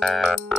Uh, uh.